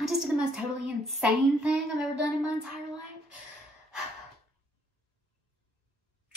I just did the most totally insane thing I've ever done in my entire life.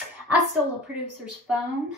I stole a producer's phone.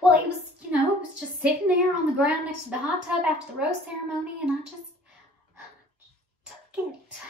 Well, it was, you know, it was just sitting there on the ground next to the hot tub after the rose ceremony, and I just took it.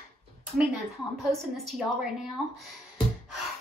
I mean, that's how I'm posting this to y'all right now.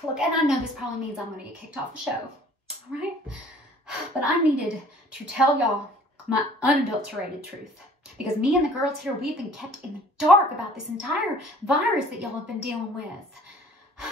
Look, and I know this probably means I'm to get kicked off the show, all right? But I needed to tell y'all my unadulterated truth. Because me and the girls here, we've been kept in the dark about this entire virus that y'all have been dealing with.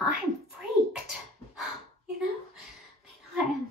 I'm freaked. You know? I am.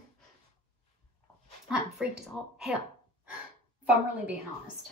I'm freaked as all hell. If I'm really being honest.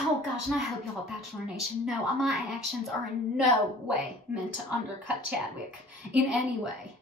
Oh gosh, and I hope y'all Bachelor Nation know my actions are in no way meant to undercut Chadwick in any way.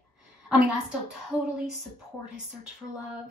I mean, I still totally support his search for love,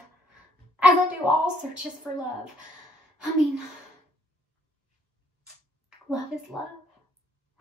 as I do all searches for love. I mean, love is love,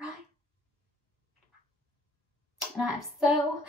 right? And I have so,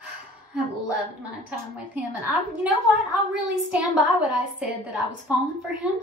I've loved my time with him. And I, you know what? I really stand by what I said that I was falling for him.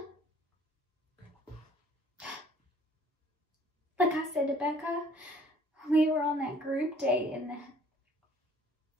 Like I said to Becca, we were on that group date in that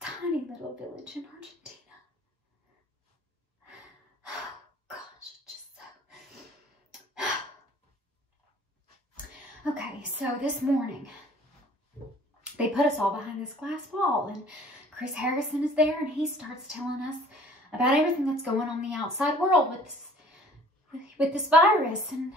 tiny little village in Argentina. Oh gosh, just so. Okay, so this morning, they put us all behind this glass wall and Chris Harrison is there and he starts telling us about everything that's going on in the outside world with this, with, this virus. And,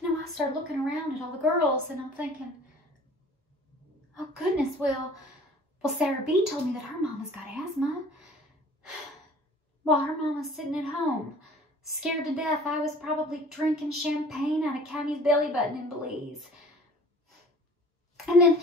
you know, I start looking around at all the girls and I'm thinking, oh goodness, well, well, Sarah B told me that her mama's got asthma. While her mama's sitting at home, scared to death, I was probably drinking champagne out of Cammy's belly button in Belize. And then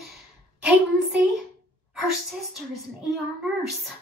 Caitlin C, her sister is an ER nurse.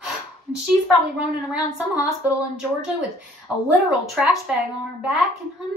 And she's probably roaming around some hospital in Georgia with a literal trash bag on her back. And I'm,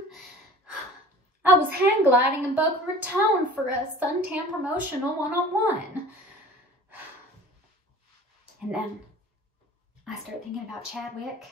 I was hang gliding in Boca Raton for a suntan promotional one-on-one. -on -one. And then I start thinking about Chadwick.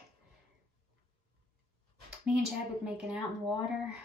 Me and Chadwick making out in the water.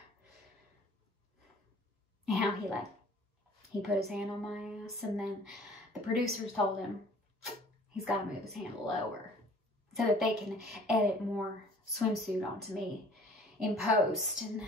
And how he like, he put his hand on my ass and then the producers told him he's got to move his hand lower so that they can edit more swimsuit onto me in post. And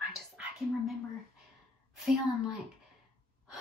I just, I can remember feeling like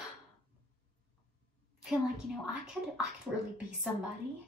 feel like, you know, I could, I could really be somebody.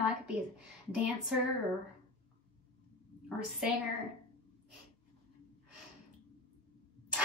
Now I could be a dancer or, or a singer.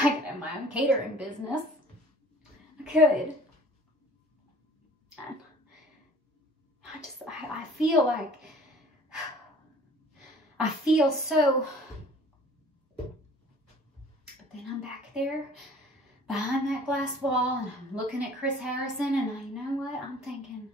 I could have my own catering business. I could. I just, I, I feel like, I feel so, but then I'm back there behind that glass wall and I'm looking at Chris Harrison and I, know what, I'm thinking,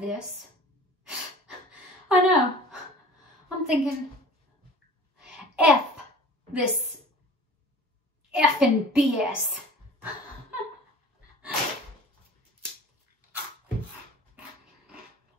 This. I know. I'm thinking, F this F and BS.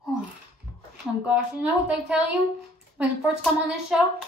oh, oh gosh, you know what they tell you when you first come on this show?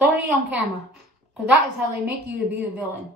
Don't eat on camera. Because that is how they make you to be the villain.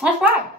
That's right.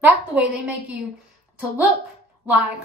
That's the way they make you to look like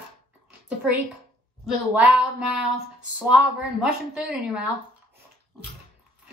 the freak with a loud mouth, slobbering, mushing food in your mouth.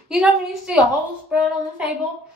You know when you see a whole spread on the table?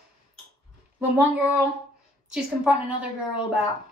When one girl, she's confronting another girl about,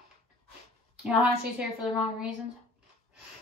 you know, how she's here for the wrong reasons?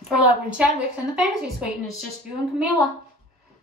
Or like when Chadwick's in the fantasy suite and it's just you and Camilla.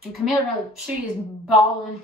And Camilla, she is bawling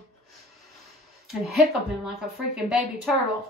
and hiccuping like a freaking baby turtle.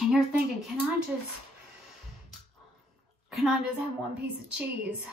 And you're thinking, can I just, can I just have one piece of cheese?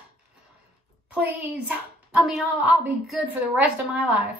Please. I mean, I'll, I'll be good for the rest of my life.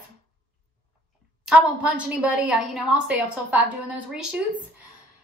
I won't punch anybody. I, you know, I'll stay up till 5 doing those reshoots.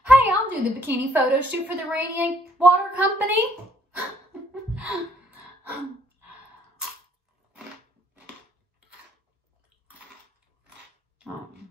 Hey, I'll do the bikini photo shoot for the Radiant Water Company. Um,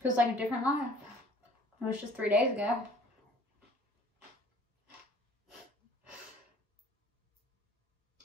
feels like a different life. It was just three days ago.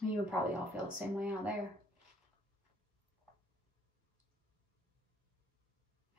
You would probably all feel the same way out there.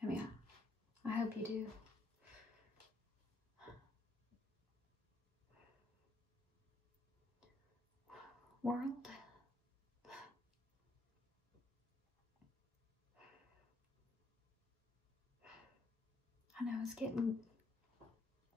I mean, I hope you do. World. I know it's getting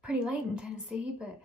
pretty late in Tennessee, but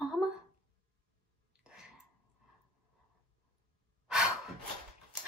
Mama?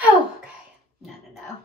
Oh, okay. No, no, no.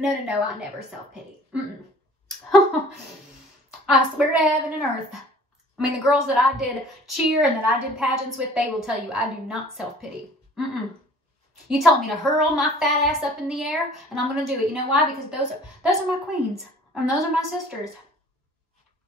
No, no, no. I never self-pity. I swear to heaven and earth. I mean, the girls that I did cheer and that I did pageants with, they will tell you I do not self-pity. Mm-mm. You tell me to hurl my fat ass up in the air, and I'm gonna do it. You know why? Because those are those are my queens, and those are my sisters.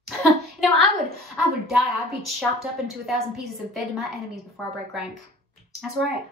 you know, I would I would die. I'd be chopped up into a thousand pieces and fed to my enemies before I break rank. That's right.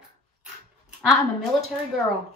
I am a military girl.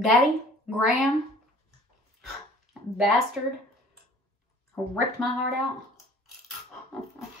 Daddy, Graham, bastard, ripped my heart out.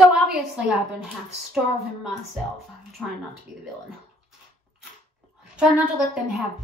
So obviously I've been half starving myself. I'm trying not to be the villain. Trying not to let them have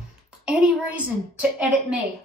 any reason to edit me.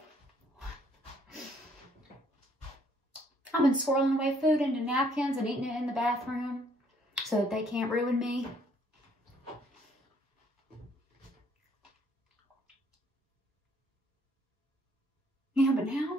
I've been swirling away food into napkins and eating it in the bathroom so that they can't ruin me. Yeah, but now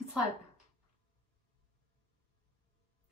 it's like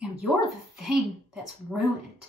and you're the thing that's ruined.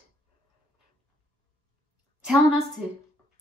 Telling us to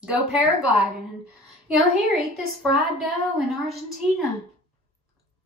go paragliding and, you know, here, eat this fried dough in Argentina.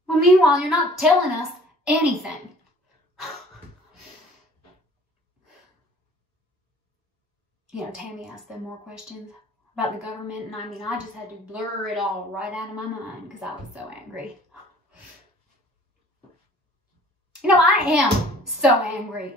Well, meanwhile, you're not telling us anything. you know, Tammy asked them more questions about the government, and I mean, I just had to blur it all right out of my mind because I was so angry. You know, I am so angry.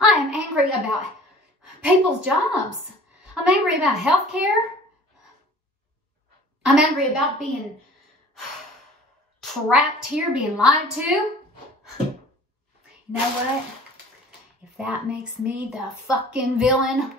I am angry about people's jobs. I'm angry about health care. I'm angry about being trapped here, being lied to. You know what? If that makes me the fucking villain,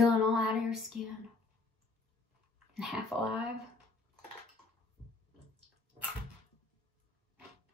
feeling all out of your skin and half alive.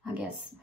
I guess.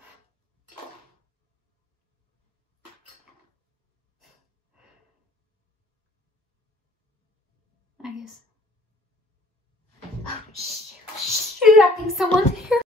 I guess. Oh, shoot, shoot, I think someone's here.